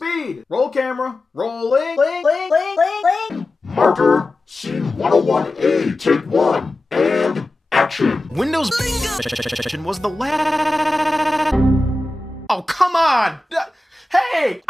Speed. Roll camera. Rolling. Ling, ling, ling, ling, ling. Marker, scene 101A, take one, and action. Windows was the last. Oh, come on! Hey!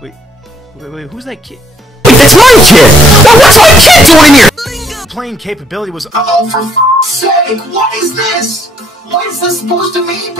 Wait, wait, wait, who's that kid? Wait, That's my kid! Well, what's my kid doing in here? Playing capability was. Oh, for f***'s sake, what is this? What is this supposed to mean?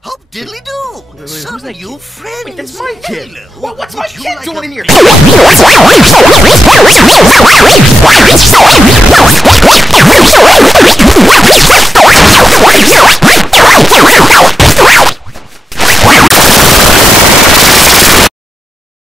Hop diddly do! wait, Some who's that new kid? friends. Wait, that's my kid. Hello. What- what's my Would you kid like doing in here? What?